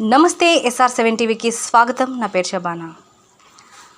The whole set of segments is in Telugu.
నమస్తే ఎస్ఆర్ సెవెన్ టీవీకి స్వాగతం. నా పేరు షబానా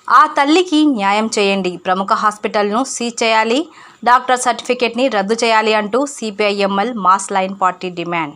ఆ తల్లికి న్యాయం చేయండి. ప్రముఖ హాస్పిటల్ను సీజ్ చేయాలి. డాక్టర్ సర్టిఫికేట్ని రద్దు చేయాలి అంటూ CPIML mass line party demand.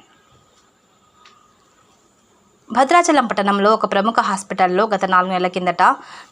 Bhadrachalam పట్టణంలో ఒక ప్రముఖ హాస్పిటల్లో గత నాలుగు నెలల కిందట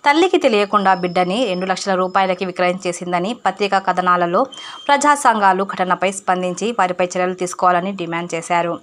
తల్లికి తెలియకుండా బిడ్డని రెండు లక్షల రూపాయలకి విక్రయించేసిందని పత్రికా కథనాలలో ప్రజా సంఘాలు ఘటనపై స్పందించి వారిపై చర్యలు తీసుకోవాలని డిమాండ్ చేశారు.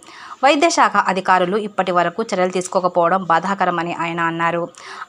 వైద్యశాఖ అధికారులు ఇప్పటి వరకు చర్యలు తీసుకోకపోవడం బాధాకరమని ఆయన అన్నారు.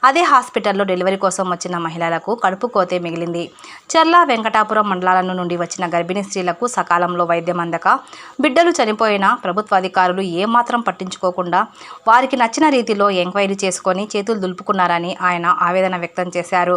అదే హాస్పిటల్లో డెలివరీ కోసం వచ్చిన మహిళలకు కడుపు కోతే మిగిలింది. చర్ల వెంకటాపురం మండలాల నుండి వచ్చిన గర్భిణీ స్త్రీలకు సకాలంలో వైద్యం అందక బిడ్డలు చనిపోయినా ప్రభుత్వ అధికారులు ఏమాత్రం పట్టించుకోకుండా వారికి నచ్చిన రీతిలో ఎంక్వైరీ చేసుకొని చేతులు దులుపుకున్నారని ఆయన ఆవేదన వ్యక్తం చేశారు.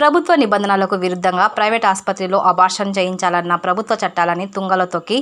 ప్రభుత్వ నిబంధనలకు విరుద్ధంగా ప్రైవేట్ ఆసుపత్రిలో అబార్షన్ చేయించాలన్న ప్రభుత్వ చట్టాలని తుంగలో తొక్కి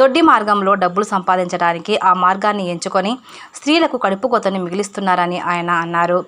దొడ్డి మార్గంలో డబ్బులు సంపాదించడానికి ఆ మార్గాన్ని ఎంచుకొని స్త్రీలకు కడుపు కొతని మిగిలిస్తున్నారని ఆయన అన్నారు.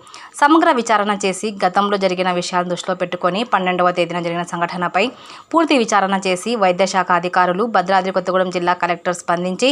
సమగ్ర విచారణ చేసి గతంలో జరిగిన విషయాలను దృష్టిలో పెట్టుకొని పన్నెండవ తేదీన జరిగిన సంఘటనపై పూర్తి విచారణ చేసి వైద్యశాఖ అధికారులు భద్రాద్రి కొత్తగూడెం జిల్లా కలెక్టర్ స్పందించి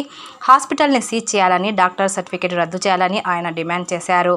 హాస్పిటల్ని సీజ్ చేయాలని డాక్టర్ సర్టిఫికేట్ రద్దు చేయాలని ఆయన డిమాండ్ చేశారు.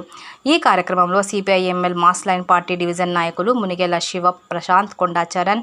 ఈ కార్యక్రమంలో CPIML mass line party division నాయకులు మునిగేల శివ ప్రశాంత్ కొండాచరణ్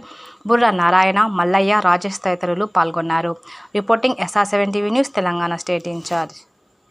బుర్ర నారాయణ మల్లయ్య రాజేష్ తదితరులు పాల్గొన్నారు. Reporting SR seven TV news Telangana state in charge.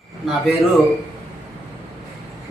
నా పేరు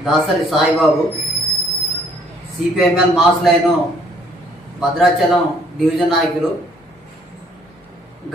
Dasari Saibaba. CPML mass line Bhadrachalam division నాయకులు.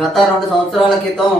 గత రెండు సంవత్సరాల క్రితం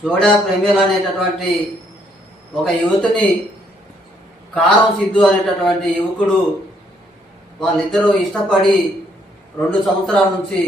సోడా ప్రేమిల్ అనేటటువంటి ఒక యువతిని కారం సిద్ధు అనేటటువంటి యువకుడు వాళ్ళిద్దరూ ఇష్టపడి రెండు సంవత్సరాల నుంచి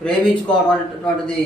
ప్రేమించుకోవడం అనేటటువంటిది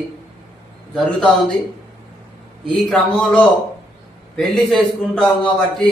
జరుగుతూ ఉంది. ఈ క్రమంలో పెళ్ళి చేసుకుంటాం కాబట్టి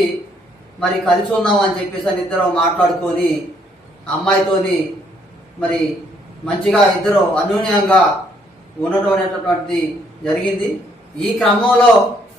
మరి కలిసి ఉందాం అని చెప్పేసి అని ఇద్దరు మాట్లాడుకొని అమ్మాయితోని మరి మంచిగా ఇద్దరు అన్యోన్యంగా ఉండటం అనేటటువంటిది జరిగింది. ఈ క్రమంలో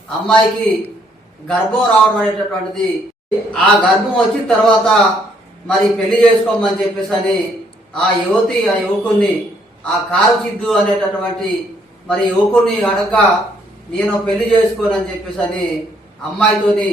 అమ్మాయికి గర్భం రావడం అనేటటువంటిది ఆ గర్భం వచ్చిన తర్వాత మరి పెళ్ళి చేసుకోమని చెప్పేసి అని ఆ యువతి ఆ యువకుణ్ణి ఆ కారు చిద్దు అనేటటువంటి మరి యువకుడిని అడగ నేను పెళ్ళి చేసుకోనని చెప్పేసి అని అమ్మాయితోని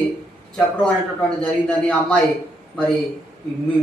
చెప్పడం అనేటటువంటి జరిగిందని అమ్మాయి మరి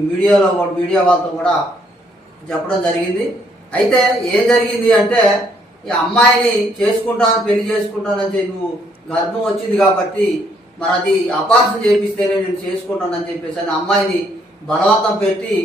మీడియాలో కూడా మీడియా వాళ్ళతో కూడా చెప్పడం జరిగింది. అయితే ఏం జరిగింది అంటే ఈ అమ్మాయిని చేసుకుంటాను పెళ్ళి చేసుకుంటానని చెప్పి నువ్వు గర్భం వచ్చింది కాబట్టి మరి అది అపార్షన్ చేపిస్తేనే నేను చేసుకుంటానని చెప్పేసి అని అమ్మాయిని బలవంతం పెట్టి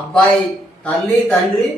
అబ్బాయి తల్లి తండ్రి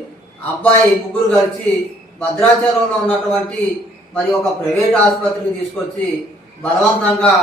అబ్బాయి ముగ్గురు కలిసి భద్రాచలంలో ఉన్నటువంటి మరి ఒక ప్రైవేట్ ఆసుపత్రికి తీసుకొచ్చి బలవంతంగా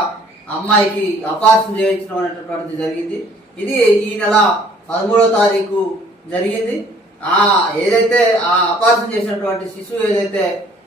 అమ్మాయికి అపార్షన్ చేయించడం అనేటటువంటిది జరిగింది. ఇది ఈ నెల పదమూడో తారీఖు జరిగింది. ఆ ఏదైతే ఆ అపార్షన్ చేసినటువంటి శిశువు ఏదైతే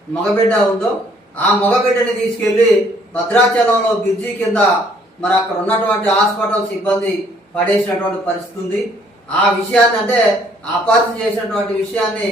మగబిడ్డ ఉందో ఆ మగబిడ్డని తీసుకెళ్ళి భద్రాచలంలో బ్రిడ్జి కింద మరి అక్కడ ఉన్నటువంటి హాస్పిటల్ సిబ్బంది పడేసినటువంటి పరిస్థితి ఉంది. ఆ విషయాన్ని అంటే అపార్షన్ చేసినటువంటి విషయాన్ని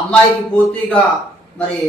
అమ్మాయికి పూర్తిగా మరి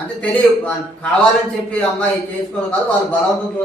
అంటే తెలియ కావాలని చెప్పి అమ్మాయి చేసుకోవడం కాదు వాళ్ళు బలవంతంతో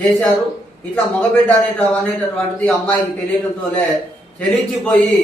చేశారు. ఇట్లా మగబిడ్డ అనేట అనేటటువంటిది అమ్మాయికి తెలియడంతోనే చెలించిపోయి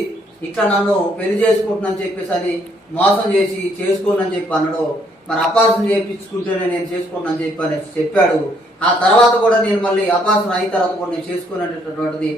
ఇట్లా నన్ను పెళ్ళి చేసుకుంటున్నాను చెప్పేసి అని మోసం చేసి చేసుకోనని చెప్పి అన్నాడు. మరి అపార్షన్ చేయించుకుంటేనే నేను చేసుకున్నాను చెప్పి అని చెప్పాడు. ఆ తర్వాత కూడా నేను మళ్ళీ అపార్షన్ అయిన తర్వాత కూడా నేను చేసుకునేటటువంటిది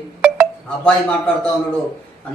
అబ్బాయి మాట్లాడుతూ ఉన్నాడు.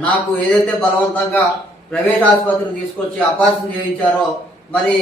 నాకు ఏదైతే బలవంతంగా ప్రైవేట్ ఆసుపత్రికి తీసుకొచ్చి అపార్షన్ చేయించారో మరి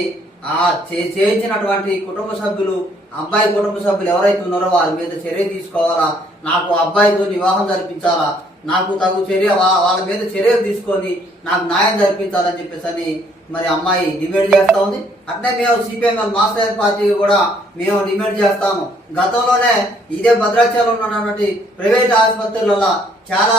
ఆ చేయించినటువంటి కుటుంబ సభ్యులు అబ్బాయి కుటుంబ సభ్యులు ఎవరైతే ఉన్నారో వాళ్ళ మీద చర్య తీసుకోవాలా? నాకు అబ్బాయితో వివాహం జరిపించాలా? నాకు తగు చర్య వాళ్ళ మీద చర్యలు తీసుకొని నాకు న్యాయం జరిపించాలని చెప్పేసి అని మరి అమ్మాయి డిమాండ్ చేస్తా ఉంది. అట్లే మేము సిపిఎంఎల్ మాస్టర్ పార్టీ కూడా మేము డిమాండ్ చేస్తాము. గతంలోనే ఇదే భద్రాచలం ఉన్నటువంటి ప్రైవేట్ ఆసుపత్రులలో చాలా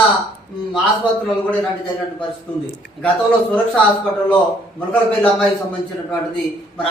ఆసుపత్రులలో కూడా ఇలాంటి జరిగినటువంటి పరిస్థితి ఉంది. గతంలో సురక్ష హాస్పిటల్లో మునకలపల్లి అమ్మాయికి సంబంధించినటువంటిది. మరి